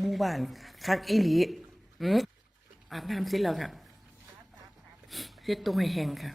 หมู่บ้านคักอีหลีอืมอาบน้ำเสร็จแล้วค่ะเสร็จตรงให้แห้งค่ะ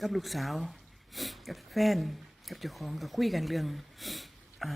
กับลูกสาว กับแฟน กับเจ้าของก็คุยกันเรื่อง อ่า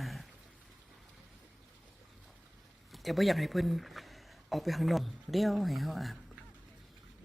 แต่บ่อยากให้เพิ่นออกไปข้างนอกเดี๋ยวให้เฮาอาบ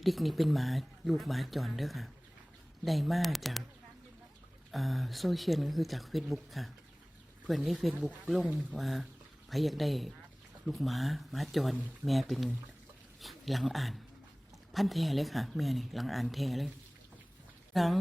ดิกนี่เป็นหมาลูกหมาจรเด้อค่ะ ได้มาจากอ่าโซเชียลก็คือจาก Facebook ค่ะ เพื่อนใน Facebook ลงว่าใครอยากได้ลูกหมาหมาจรแม่เป็นหลังอ่าน พันแท้เลยค่ะ แม่นี่หลังอ่านแท้เลยหลัง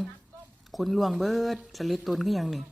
คนลวงเบิดสลิดตนก็ยังนี่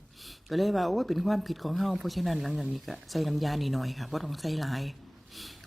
ก็เลยว่าโอ้เป็นความผิดของเฮาเพราะฉะนั้นหลังจากนี้ก็ใส่น้ำยานี่หน่อยค่ะบ่ต้องใส่หลาย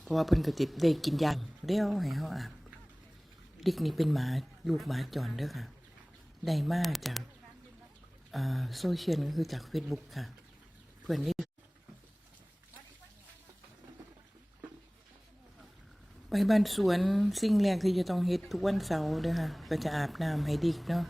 เพราะว่าเพิ่นก็จิตได้กินยาเดี๋ยวให้เฮาอาบดิกนี่เป็นหมาลูกหมาจรเด้อค่ะ ได้มาจากโซเชียลก็คือจาก Facebook ค่ะ เพื่อนนี่ไปบ้านสวนสิ่งแรกที่จะต้องเฮ็ดทุกวันเสาร์เด้อค่ะ ก็จะอาบน้ำให้ดิกเนาะ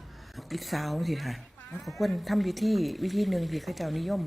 ดิกสาวสิค่ะแล้วก็ควรทำวิธีวิธีหนึ่งที่เขาเจ้านิยม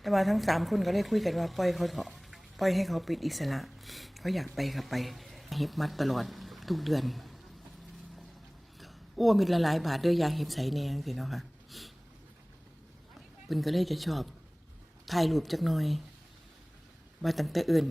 แต่ว่าทั้งสามคนก็เลยคุยกันว่าปล่อยเขาเถอะปล่อยให้เขาเป็นอิสระ เขาอยากไปก็ไปเฮ็บมัดตลอดทุกเดือน โอ้มีละหลายบาทเด้อยาเห็บใสแนงสิเนาะค่ะเพิ่นก็เลยจะชอบ ถ่ายรูปจักหน่อยว่าตั้งแต่อื่น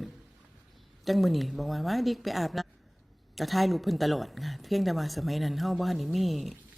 จังมือนี้บอกว่ามาดิกไปอาบน้ำก็ถ่ายรูปเพิ่นตลอดค่ะเพียงแต่ว่าสมัยนั้นเฮาบ่ทันได้มี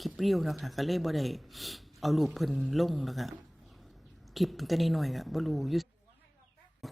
คลิปเรียวเนาะค่ะก็เลยบ่ได้เอารูปเพิ่นลงแล้วก็คลิปแต่น้อยๆก็บ่รู้อยู่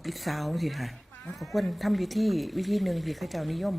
ติดสาวสิค่ะแล้วก็ควรทำวิธีวิธีหนึ่งที่เขาเจ้านิยม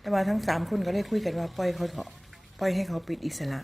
แต่ว่าทั้งสามคนก็เลยคุยกันว่าปล่อยเขาเถอะปล่อยให้เขาป็นอิสระ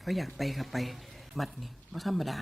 เขาอยากไปก็ไป มัดนี่ไม่ธรรมดา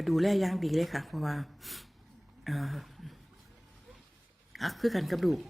ก็ดูแลย่างดีเลยค่ะ เพราะว่าอักคือกันกับลูก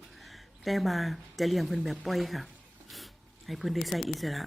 แต่มาจะเลี้ยงเพิ่นแบบปล่อยค่ะ ให้เพิ่นได้ใส่อิสระ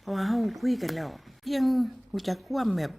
เพราะว่าเฮาคุยกันแล้วยังหูจักความแบบ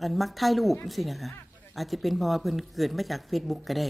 อันมักถ่ายรูปสินะคะอาจจะเป็นเพราะว่าเพิ่นเกิดมาจาก Facebook ก็ได้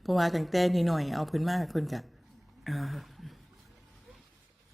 เพราะว่าตั้งแต่น้อยๆเอาเพิ่นมาเพิ่นก็อ่า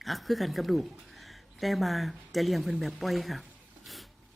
ฮักคือกันกับลูก แต่มาจะเลี้ยงเพิ่นแบบปล่อยค่ะ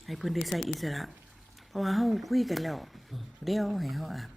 ให้เพิ่นได้ใส่อิสระ เพราะว่าเฮาคุยกันแล้วเดี๋ยวให้เฮาอาบ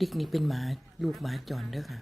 ดิกนี่เป็นหมาลูกหมาจรเด้อค่ะ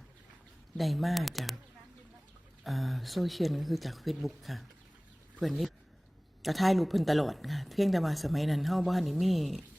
ได้มาจากโซเชียลก็คือจาก Facebook ค่ะ เพื่อนนี่ก็ถ่ายรูปเพิ่นตลอดค่ะ เพียงแต่ว่าสมัยนั้นเฮาบ่ทันได้มี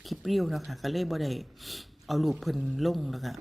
คลิปเรียวเนาะค่ะก็เลยบ่ได้เอารูปเพิ่นลงแล้วก็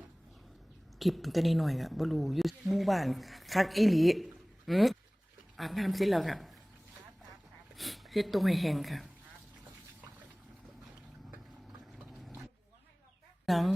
คลิปแต่น้อยๆก็บ่รู้อยู่หมู่บ้านคักอีหลีอืมอาบน้ำเสร็จแล้วค่ะเสร็จตรงให้แห้งค่ะ หนัง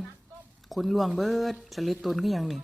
คนลวงเบิดสลิดตนก็ยังนี่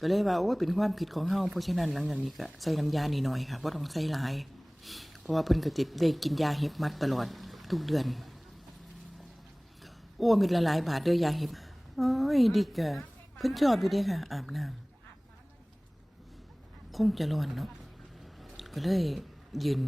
ก็เลยว่าโอ้เป็นความผิดของเฮาเพราะฉะนั้นหลังจากนี้ก็ใส่น้ำยานี่หน่อยค่ะบ่ต้องใส่หลาย เพราะว่าเพิ่นก็จิได้กินยาเห็บมัดตลอดทุกเดือน โอ้มีละหลายบาทเด้อยาเห็บโอ้ยดิกะเพิ่นชอบอยู่เด้ค่ะ อาบน้ำคงจะร้อนเนาะก็เลยยืน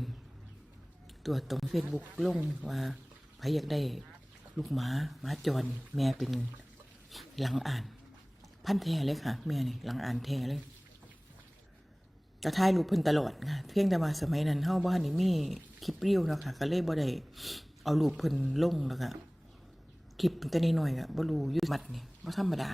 ตัวตรง Facebook ลงว่าใครอยากได้ ลูกหมาหมาจรแม่เป็นหลังอ่าน พันแท้เลยค่ะ แม่นี่หลังอ่านแท้เลยก็ถ่ายรูปเพิ่นตลอดค่ะเพียงแต่ว่าสมัยนั้นเฮาบ่ทันได้มีคลิปเรียวเนาะค่ะก็เลยบ่ได้เอารูปเพิ่นลงแล้วก็คลิปแต่น้อยๆก็บ่รู้อยู่มัดนี่บ่ธรรมดา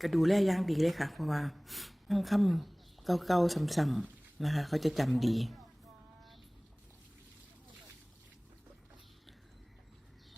ก็ดูแลอย่างดีเลยค่ะ เพราะว่าทั้งคำเก่าๆซ้ำๆ นะคะ เขาจะจำดี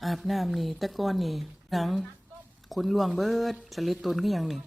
อาบน้ำนี่ตะก้อนนี่หนังคนลวงเบิดสลิดตนก็ยังนี่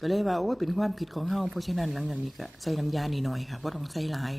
ก็เลยว่าโอ้เป็นความผิดของเฮาเพราะฉะนั้นหลังจากนี้ก็ใส่น้ำยานีหน่อยค่ะว่าะต้องใส่หลาย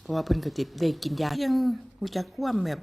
เพราะว่าเพิ่นก็จิได้กินยายังหูจักความแบบ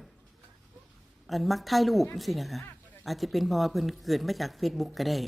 อันมักถ่ายรูปสินะคะอาจจะเป็นเพราะว่าเพิ่นเกิดมาจาก Facebook ก็ได้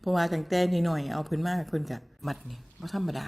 เพราะว่าตั้งแต่น้อยเอาเพิ่นมากเพิ่นก็มัดนี่บ่ธรรมดา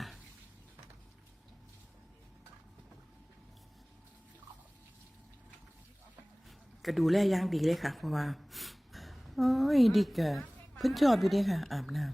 ก็ดูแลอย่างดีเลยค่ะ เพราะว่าโอ้ยดิกอะเพิ่นชอบอยู่เด้ค่ะ อาบน้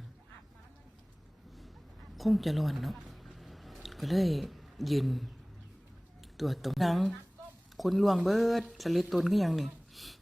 ำคงจะร้อนเนาะก็เลยยืนตัวตรงนังคนลวงเบิดสลิดตนก็ยังนี่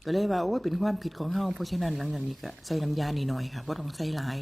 ก็เลยว่าโอ้เป็นความผิดของเฮาเพราะฉะนั้นหลังจากนี้ก็ใส่น้ำยานี่หน่อยค่ะบ่ต้องใส่หลาย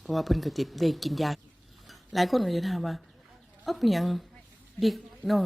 เพราะว่าเพิ่นก็จะได้กินยา หลายคนก็จะถามว่า เอาเป็นยังดิกน้อง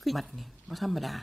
คือมัดนี่บ่ธรรมดา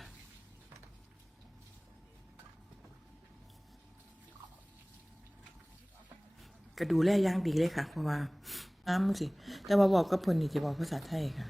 ก็ดูแลอย่างดีเลยค่ะ เพราะว่าอ้ามสิ แต่ว่าบอกกับเพิ่นนี่จะบอกภาษาไทยค่ะ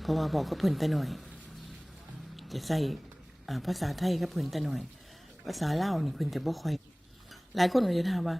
เพราะว่าบอกกับเพิ่นแต่หน่อย จะใส่ภาษาไทยกับเพิ่นแต่หน่อย ภาษาเล่านี่เพิ่นจะบ่ค่อย หลายคนก็จะถามว่า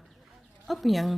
เอาเป็นยัง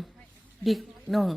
ดิกน้อง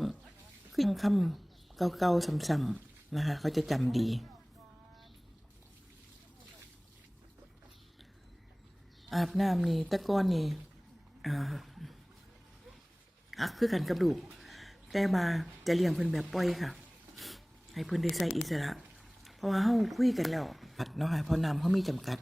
คือคำเก่าๆซ้ำๆนะคะ เขาจะจำดีอาบน้ำนี่ตะก้อนนี่อ่า อักคือกันกับลูก แต่มาจะเลี้ยงเพิ่นแบบปล่อยค่ะ ให้เพิ่นได้ใส่อิสระ เพราะว่าเฮาคุยกันแล้วปัดเนาะค่ะเพราะน้ำเขามีจำกัด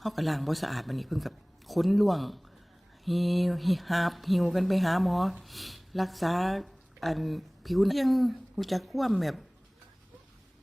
เฮาก็ล้างบ่สะอาดบัดนี้เพิ่นกับค้นล่วงหิวหิหาบหิวกันไปหาหมอ รักษาอันผิวหนังยังหูจักความแบบ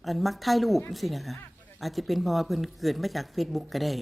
อันมักถ่ายรูปสินะคะอาจจะเป็นเพราะว่าเพิ่นเกิดมาจาก Facebook ก็ได้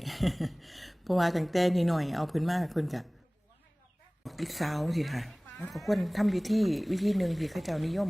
เพราะว่าตั้งแต่น้อยๆเอาเพิ่นมาเพิ่นก็ติดสาวสิค่ะ แล้วก็ควรทำวิธีวิธีหนึ่งที่เขาเจ้านิยม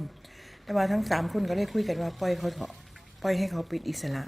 แต่ว่าทั้งสามคนก็เลยคุยกันว่าปล่อยเขาเถอะปล่อยให้เขาเป็นอิสระ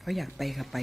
เขาอยากไปก็ไป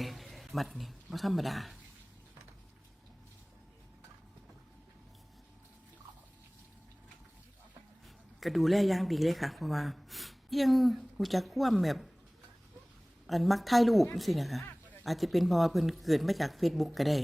มัดนี่ไม่ธรรมดาก็ดูแลอย่างดีเลยค่ะ เพราะว่ายังหูจักความแบบ อันมักถ่ายรูปสินะคะ อาจจะเป็นเพราะว่าเพิ่นเกิดมาจาก Facebook ก็ได้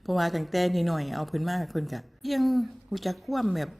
เพราะว่าตั้งแต่น้อยๆเอาเพิ่นมาเพิ่นก็ยังหูจักความแบบ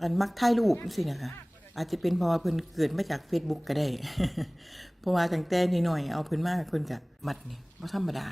อันมักถ่ายรูปสินะคะอาจจะเป็นเพราะว่าเพิ่นเกิดมาจาก Facebook ก็ได้ เพราะว่าตั้งแต่น้อยๆเอาเพิ่นมาเพิ่นก็มัดนี่บ่ธรรมดา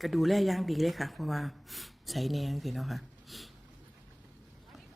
ก็ดูแลอย่างดีเลยค่ะ เพราะว่าใส่แนงสิเนาะค่ะ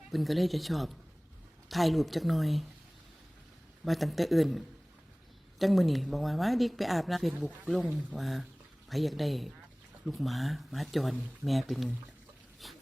เพิ่นก็เลยจะชอบ ถ่ายรูปจักหน่อย ว่าตั้งแต่อื่น จังมือนี้บอกว่ามาดิกไปอาบน้ำเฟซบุ๊กลงว่าใครอยากได้ลูกหมาหมาจรแม่เป็น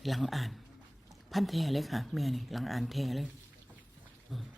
หลังอ่าน พันแท้เลยค่ะ แม่นี่หลังอ่านแท้เลย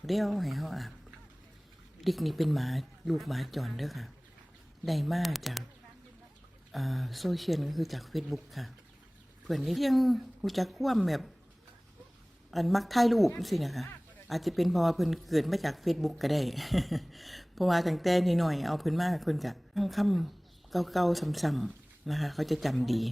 เดี๋ยวให้เฮาอาบดิกนี่เป็นหมาลูกหมาจรเด้อค่ะ ได้มาจากโซเชียลก็คือจาก Facebook ค่ะ เพื่อนนี่ยังหูจักความแบบอันมักถ่ายรูปสินะคะ อาจจะเป็นเพราะว่าเพิ่นเกิดมาจาก Facebook ก็ได้ เพราะว่าตั้งแต่น้อยๆเอาเพิ่นมาเพิ่นก็ทั้งคำเก่าๆซ้ำๆนะคะ เขาจะจำดี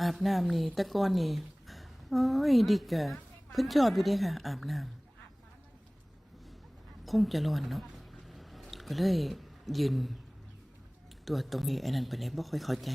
อาบน้ำนี่ตะก้อนนี่โอ้ยดิกอะเพิ่นชอบอยู่เด้ค่ะ อาบน้ำคงจะร้อนเนาะก็เลยยืน ตัวตรงนี้ไอ้นั่นไปไหนบ่ค่อยเข้าใจ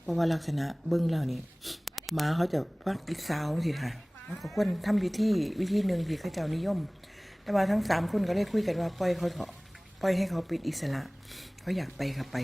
เพราะว่าลักษณะเบิ้งแล้วนี่ หมาเขาจะพักอิสาวสิค่ะแล้วก็ควรทำวิธีวิธีหนึ่งที่เขาเจ้านิยม แต่ว่าทั้งสามคนก็เลยคุยกันว่าปล่อยเขาเถอะปล่อยให้เขาป็นอิสระ เขาอยากไปก็ไป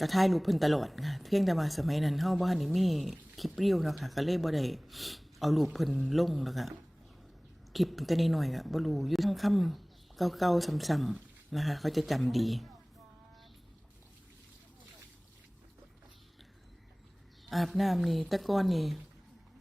จะถ่ายรูปเพิ่นตลอดค่ะเพียงแต่ว่าสมัยนั้นเฮาบ่ทันได้มีคลิปเรียวเนาะค่ะก็เลยบ่ได้เอารูปเพิ่นลงแล้วก็คลิปแต่น้อยๆก็บ่รู้อยู่ทั้งคำเก่าๆซ้ำๆนะคะ เขาจะจำดี อาบน้ำนี่ตะก้อนนี่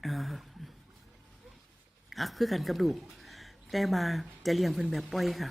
อ่าอักคือกันกับลูก แต่มาจะเลี้ยงเพิ่นแบบปล่อยค่ะ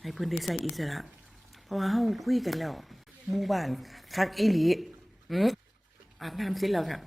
ให้เพิ่นได้ใส่อิสระ เพราะว่าเฮาคุยกันแล้วหมู่บ้านคักอีหลีอืมอาบน้ำเสร็จแล้วค่ะ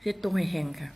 เสร็จตรงให้แห้งค่ะ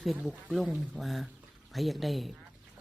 เฟซบุ๊กลงว่าใครอยากได้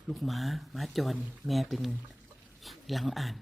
ลูกหมาหมาจรแม่เป็นหลังอ่าน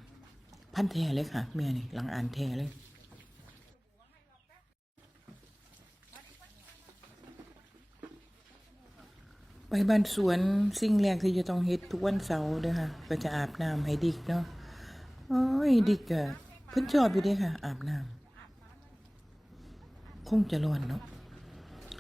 พันแท้เลยค่ะแม่นี่หลังอ่านแท้เลยไปบ้านสวนสิ่งแรกที่จะต้องเฮ็ดทุกวันเสาร์เด้อค่ะ ก็จะอาบน้ำให้ดิกเนาะโอ้ยดิกอะเพิ่นชอบอยู่เด้ค่ะ อาบน้ำคงจะร้อนเนาะ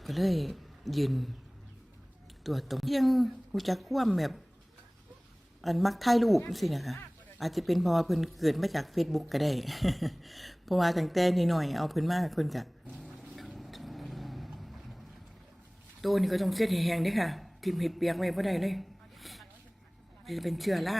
ก็เลยยืน ตัวตรงยังหูจักความแบบ อันมักถ่ายรูปสินะคะ อาจจะเป็นเพราะว่าเพิ่นเกิดมาจาก Facebook ก็ได้ เพราะว่าตั้งแต่น้อยเอาเพิ่นมาเพิ่นก็ตัวนี้ก็ต้องเสียดแห้งเด้ค่ะ ทิ่มเห็ดเปียกไว้บ่ได้เลยจะเป็นเชื้อรา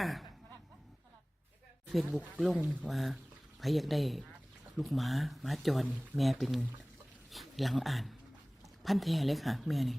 Facebook ลงว่าใครอยากได้ลูกหมาหมาจร แม่เป็นหลังอ่าน พันแท้เลยค่ะ แม่นี่